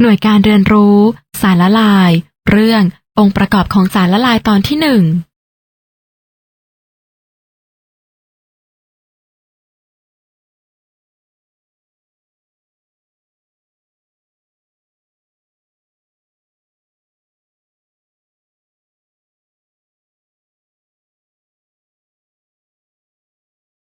หน่วยการเรียนรู้ สารละลาย เรื่อง องค์ประกอบของสารละลายตอนที่หนึ่ง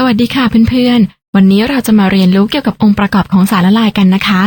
สวัสดีค่ะเพื่อนๆ วันนี้เราจะมาเรียนรู้เกี่ยวกับองค์ประกอบของสารละลายกันนะคะ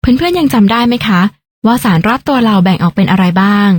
เพื่อนๆยังจำได้ไหมคะ ว่าสารรอบตัวเราแบ่งออกเป็นอะไรบ้าง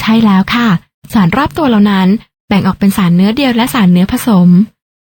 ใช่แล้วค่ะ สารรอบตัวเรานั้น แบ่งออกเป็นสารเนื้อเดียวและสารเนื้อผสม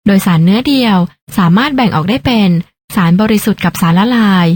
โดยสารเนื้อเดียวสามารถแบ่งออกได้เป็น สารบริสุทธิ์กับสารละลาย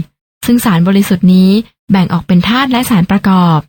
ซึ่งสารบริสุทธิ์นี้แบ่งออกเป็นธาตุและสารประกอบ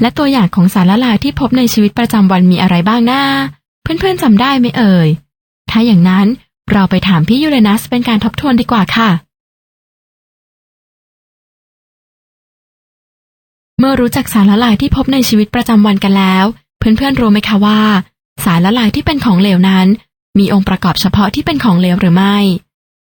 และตัวอย่างของสารละลายที่พบในชีวิตประจำวันมีอะไรบ้างนะเพื่อนๆจำได้ไหมเอ่ย ถ้าอย่างนั้น เราไปถามพี่ยูเรนัสเป็นการทบทวนดีกว่าค่ะ เมื่อรู้จักสารละลายที่พบในชีวิตประจำวันกันแล้ว เพื่อนๆรู้ไหมคะว่า สารละลายที่เป็นของเหลวนั้น มีองค์ประกอบเฉพาะที่เป็นของเหลวหรือไม่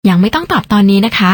ยังไม่ต้องตอบตอนนี้นะคะ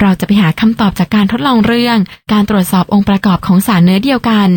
เราจะไปหาคำตอบจากการทดลองเรื่อง การตรวจสอบองค์ประกอบของสารเนื้อเดียวกัน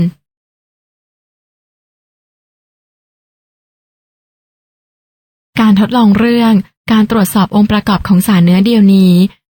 การทดลองเรื่อง การตรวจสอบองค์ประกอบของสารเนื้อเดียวนี้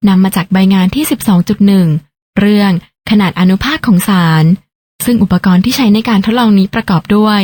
นำมาจากใบงานที่ 12.1 เรื่องขนาดอนุภาคของสาร ซึ่งอุปกรณ์ที่ใช้ในการทดลองนี้ประกอบด้วย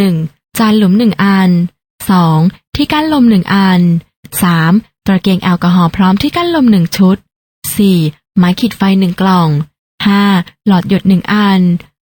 1. จานหลุม 1 อัน 2. ที่กั้นลม 1 อัน 3. ตะเกียงแอลกอฮอล์พร้อมที่กั้นลม 1 ชุด 4. ไม้ขีดไฟ 1 กล่อง 5. หลอดหยด 1 อัน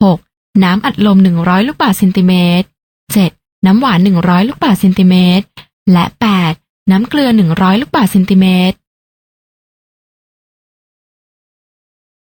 6. น้ำอัดลม 100 ลูกบาศก์เซนติเมตร 7. น้ำหวาน 100 ลูกบาศก์เซนติเมตร และ 8. น้ำเกลือ100ลูกบาศก์เซนติเมตร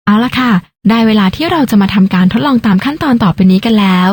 เอาละค่ะ ได้เวลาที่เราจะมาทำการทดลองตามขั้นตอนต่อไปนี้กันแล้ว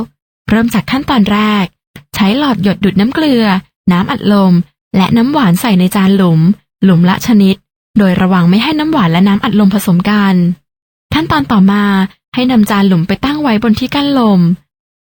เริ่มจากขั้นตอนแรก ใช้หลอดหยดดูดน้ำเกลือ น้ำอัดลม และน้ำหวานใส่ในจานหลุม หลุมละชนิด โดยระวังไม่ให้น้ำหวานและน้ำอัดลมผสมกัน ขั้นตอนต่อมาให้นำจานหลุมไปตั้งไว้บนที่กั้นลม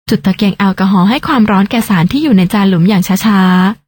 จุดตะเกียงแอลกอฮอล์ให้ความร้อนแก่สารที่อยู่ในจานหลุมอย่างช้าๆ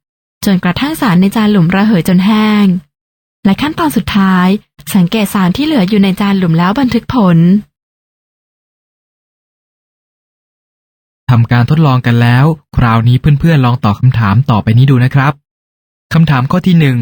จนกระทั่งสารในจานหลุมระเหยจนแห้ง และขั้นตอนสุดท้าย สังเกตสารที่เหลืออยู่ในจานหลุมแล้วบันทึกผลทำการทดลองกันแล้ว คราวนี้เพื่อนๆลองตอบคำถามต่อไปนี้ดูนะครับคำถามข้อที่หนึ่ง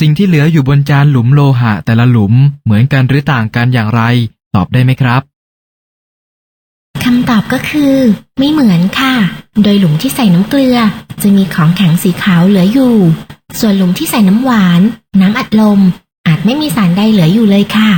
สิ่งที่เหลืออยู่บนจานหลุมโลหะแต่ละหลุมเหมือนกันหรือต่างกันอย่างไร ตอบได้ไหมครับ คำตอบก็คือ ไม่เหมือนค่ะ โดยหลุมที่ใส่น้ำเกลือ จะมีของแข็งสีขาวเหลืออยู่ ส่วนหลุมที่ใส่น้ำหวาน น้ำอัดลม อาจไม่มีสารใดเหลืออยู่เลยค่ะ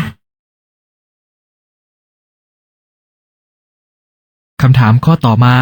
คำถามข้อต่อมา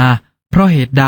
เพราะเหตุใด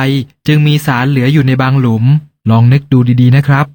จึงมีสารเหลืออยู่ในบางหลุม ลองนึกดูดีๆนะครับ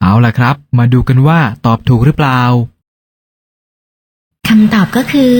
เอาล่ะครับ มาดูกันว่าตอบถูกหรือเปล่าคำตอบก็คือ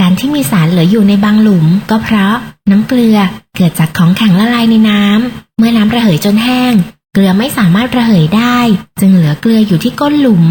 การที่มีสารเหลืออยู่ในบางหลุม ก็เพราะน้ำเกลือเกิดจากของแข็งละลายในน้ำ เมื่อน้ำระเหยจนแห้ง เกลือไม่สามารถระเหยได้ จึงเหลือเกลืออยู่ที่ก้นหลุม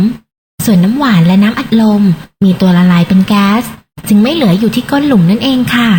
ส่วนน้ำหวานและน้ำอัดลม มีตัวละลายเป็นแก๊ส จึงไม่เหลืออยู่ที่ก้นหลุมนั่นเองค่ะ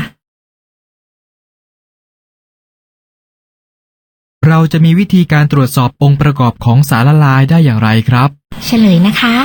เราจะมีวิธีการตรวจสอบองค์ประกอบของสารละลายได้อย่างไรครับ เฉลยนะคะ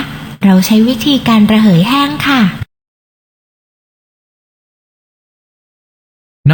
เราใช้วิธีการระเหยแห้งค่ะ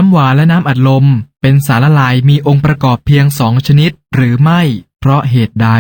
ำหวานและน้ำอัดลม เป็นสารละลายมีองค์ประกอบเพียงสองชนิด หรือไม่ เพราะเหตุใด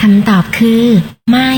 คำตอบคือ ไม่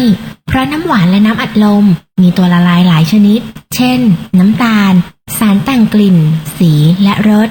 เพราะน้ำหวานและน้ำอัดลม มีตัวละลายหลายชนิด เช่น น้ำตาล สารแต่งกลิ่น สีและรส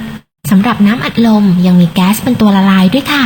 สำหรับน้ำอัดลมยังมีแก๊สเป็นตัวละลายด้วยค่ะ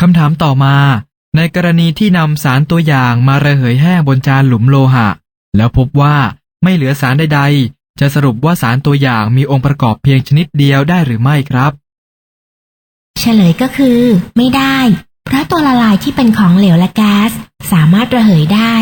คำถามต่อมา ในกรณีที่นำสารตัวอย่างมาระเหยแห้งบนจานหลุมโลหะ แล้วพบว่า ไม่เหลือสารใดๆ จะสรุปว่าสารตัวอย่างมีองค์ประกอบเพียงชนิดเดียวได้หรือไม่ครับ เฉลยก็คือ ไม่ได้ เพราะตัวละลายที่เป็นของเหลวและแก๊ส สามารถระเหยได้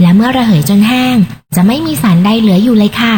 และเมื่อระเหยจนแห้ง จะไม่มีสารใดเหลืออยู่เลยค่ะ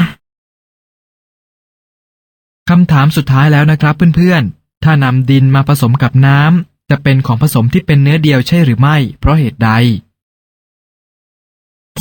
คำถามสุดท้ายแล้วนะครับเพื่อนๆ ถ้านำดินมาผสมกับน้ำจะเป็นของผสมที่เป็นเนื้อเดียวใช่หรือไม่ เพราะเหตุใด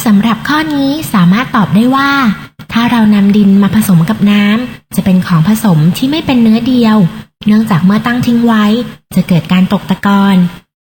สำหรับข้อนี้สามารถตอบได้ว่า ถ้าเรานำดินมาผสมกับน้ำจะเป็นของผสมที่ไม่เป็นเนื้อเดียว เนื่องจากเมื่อตั้งทิ้งไว้ จะเกิดการตกตะกอน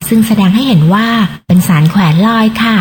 ซึ่งแสดงให้เห็นว่าเป็นสารแขวนลอยค่ะ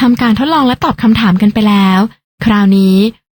ทำการทดลองและตอบคำถามกันไปแล้ว คราวนี้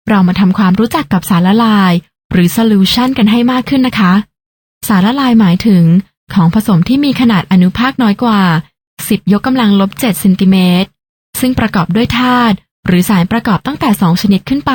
เรามาทำความรู้จักกับสารละลาย หรือ solution กันให้มากขึ้นนะคะ สารละลายหมายถึง ของผสมที่มีขนาดอนุภาคน้อยกว่า 10ยกกำลังลบ7เซนติเมตร ซึ่งประกอบด้วยธาตุหรือสารประกอบตั้งแต่2ชนิดขึ้นไป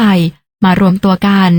มารวมตัวกัน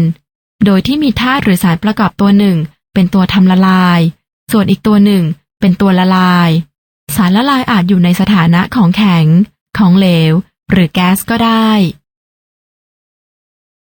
โดยที่มีธาตุหรือสารประกอบตัวหนึ่ง เป็นตัวทำละลาย ส่วนอีกตัวหนึ่ง เป็นตัวละลาย สารละลายอาจอยู่ในสถานะของแข็ง ของเหลว หรือแก๊สก็ได้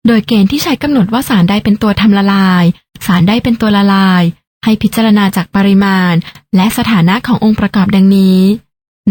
โดยเกณฑ์ที่ใช้กำหนดว่าสารใดเป็นตัวทำละลาย สารใดเป็นตัวละลายให้พิจารณาจากปริมาณ และสถานะขององค์ประกอบดังนี้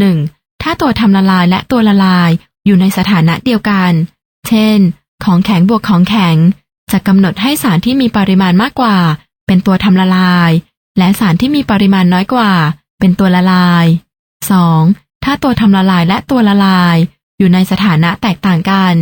1. ถ้าตัวทำละลายและตัวละลายอยู่ในสถานะเดียวกัน เช่น ของแข็งบวกของแข็ง จะกำหนดให้สารที่มีปริมาณมากกว่า เป็นตัวทำละลาย และสารที่มีปริมาณน้อยกว่า เป็นตัวละลาย 2. ถ้าตัวทำละลายและตัวละลาย อยู่ในสถานะแตกต่างกัน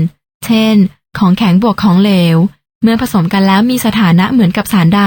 เช่น ของแข็งบวกของเหลว เมื่อผสมกันแล้วมีสถานะเหมือนกับสารใด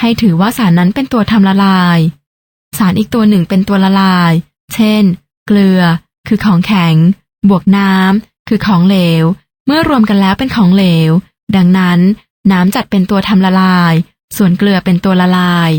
ให้ถือว่าสารนั้นเป็นตัวทำละลาย สารอีกตัวหนึ่งเป็นตัวละลาย เช่น เกลือ คือของแข็ง บวกน้ำ คือของเหลว เมื่อรวมกันแล้วเป็นของเหลว ดังนั้น น้ำจัดเป็นตัวทำละลาย ส่วนเกลือเป็นตัวละลาย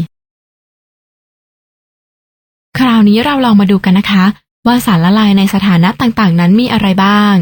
คราวนี้เราลองมาดูกันนะคะ ว่าสารละลายในสถานะต่างๆ นั้นมีอะไรบ้าง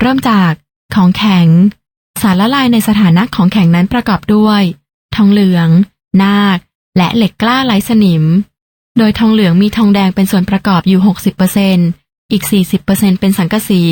เริ่มจากของแข็ง สารละลายในสถานะของแข็งนั้นประกอบด้วย ทองเหลือง นาคและเหล็กกล้าไร้สนิม โดยทองเหลืองมีทองแดงเป็นส่วนประกอบอยู่ 60%อีก 40%เป็นสังกะสี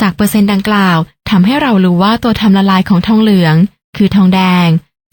จากเปอร์เซ็นต์ดังกล่าวทำให้เรารู้ว่าตัวทำละลายของทองเหลือง คือทองแดง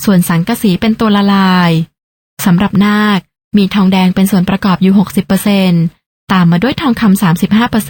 ส่วนสังกะสีเป็นตัวละลายสำหรับนาค มีทองแดงเป็นส่วนประกอบอยู่ 60%ตามมาด้วยทองคำ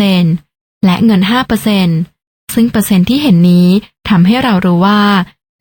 35%และเงิน 5%ซึ่งเปอร์เซ็นต์ที่เห็นนี้ทำให้เรารู้ว่า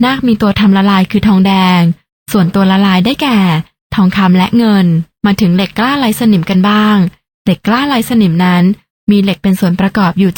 นาคมีตัวทำละลายคือทองแดง ส่วนตัวละลายได้แก่ ทองคำและเงิน มาถึงเหล็กกล้าไร้สนิมกันบ้าง เหล็กกล้าไร้สนิมนั้น มีเหล็กเป็นส่วนประกอบอยู่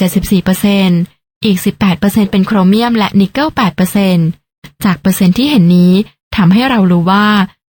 74%อีก 18%เป็นโครเมียมและนิกเกิล 8%จากเปอร์เซ็นต์ที่เห็นนี้ทำให้เรารู้ว่า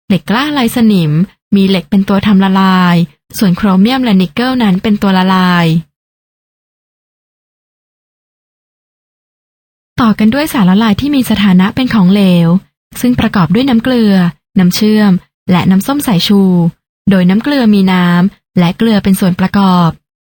เหล็กกล้าไร้สนิม มีเหล็กเป็นตัวทำละลาย ส่วนโครเมียมและนิกเกิลนั้นเป็นตัวละลาย ต่อกันด้วยสารละลายที่มีสถานะเป็นของเหลว ซึ่งประกอบด้วยน้ำเกลือ น้ำเชื่อม และน้ำส้มสายชู โดยน้ำเกลือมีน้ำและเกลือเป็นส่วนประกอบ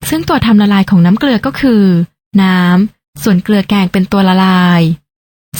ซึ่งตัวทำละลายของน้ำเกลือก็คือ น้ำ ส่วนเกลือแกงเป็นตัวละลาย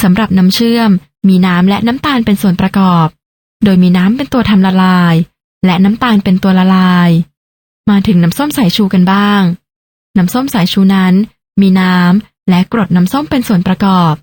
สำหรับน้ำเชื่อม มีน้ำและน้ำตาลเป็นส่วนประกอบ โดยมีน้ำเป็นตัวทำละลาย และน้ำตาลเป็นตัวละลาย มาถึงน้ำส้มสายชูกันบ้าง น้ำส้มสายชูนั้น มีน้ำและกรดน้ำส้มเป็นส่วนประกอบ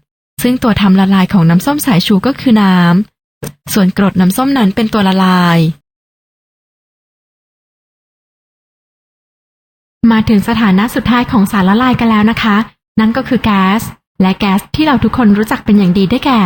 ซึ่งตัวทำละลายของน้ำส้มสายชูก็คือน้ำส่วนกรดน้ำส้มนั้นเป็นตัวละลาย มาถึงสถานะสุดท้ายของสารละลายกันแล้วนะคะ นั่นก็คือแก๊ส และแก๊สที่เราทุกคนรู้จักเป็นอย่างดีได้แก่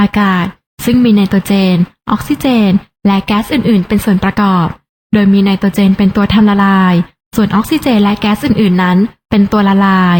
อากาศ ซึ่งมีไนโตรเจน ออกซิเจน และแก๊สอื่น ๆ เป็นส่วนประกอบ โดยมีไนโตรเจนเป็นตัวทำละลาย ส่วนออกซิเจนและแก๊สอื่น ๆ นั้น เป็นตัวละลาย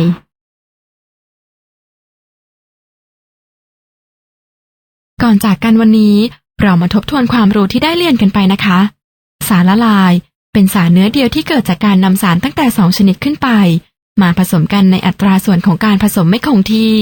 ก่อนจากกันวันนี้เรามาทบทวนความรู้ที่ได้เรียนกันไปนะคะ สารละลาย เป็นสารเนื้อเดียวที่เกิดจากการนำสารตั้งแต่สองชนิดขึ้นไป มาผสมกันในอัตราส่วนของการผสมไม่คงที่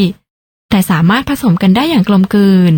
แต่สามารถผสมกันได้อย่างกลมกลืน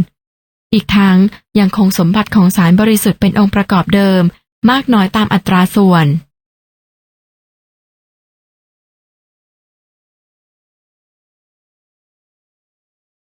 อีกทั้งยังคงสมบัติของสารบริสุทธิ์เป็นองค์ประกอบเดิม มากน้อยตามอัตราส่วน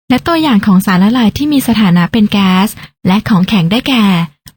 และตัวอย่างของสารละลายที่มีสถานะเป็นแก๊ส และของแข็งได้แก่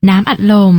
น้ำอัดลม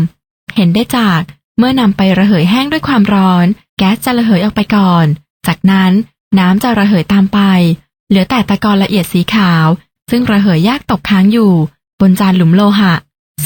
เห็นได้จาก เมื่อนำไประเหยแห้งด้วยความร้อน แก๊สจะระเหยออกไปก่อน จากนั้นน้ำจะระเหยตามไป เหลือแต่ตะกอนละเอียดสีขาว ซึ่งระเหยยากตกค้างอยู่ บนจานหลุมโลหะ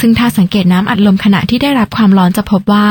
ซึ่งถ้าสังเกตน้ำอัดลมขณะที่ได้รับความร้อนจะพบว่า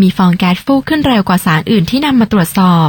มีฟองแก๊สฟูขึ้นเร็วกว่าสารอื่นที่นำมาตรวจสอบ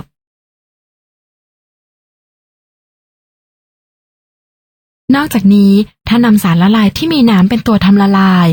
นอกจากนี้ถ้านำสารละลายที่มีน้ำเป็นตัวทำละลาย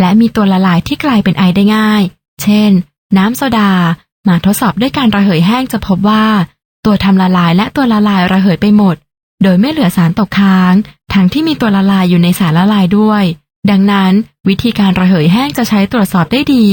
และมีตัวละลายที่กลายเป็นไอได้ง่าย เช่น น้ำโซดา มาทดสอบด้วยการระเหยแห้งจะพบว่า ตัวทำละลายและตัวละลายระเหยไปหมด โดยไม่เหลือสารตกค้าง ทั้งที่มีตัวละลายอยู่ในสารละลายด้วย ดังนั้น วิธีการระเหยแห้งจะใช้ตรวจสอบได้ดี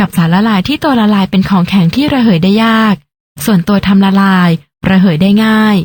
กับสารละลายที่ตัวละลายเป็นของแข็งที่ระเหยได้ยาก ส่วนตัวทำละลาย ระเหยได้ง่าย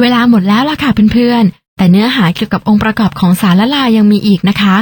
เวลาหมดแล้วล่ะค่ะเพื่อนๆ แต่เนื้อหาเกี่ยวกับองค์ประกอบของสารละลายยังมีอีกนะคะ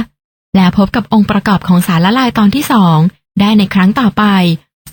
แล้วพบกับองค์ประกอบของสารละลายตอนที่สองได้ในครั้งต่อไป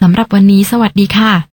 สำหรับวันนี้สวัสดีค่ะ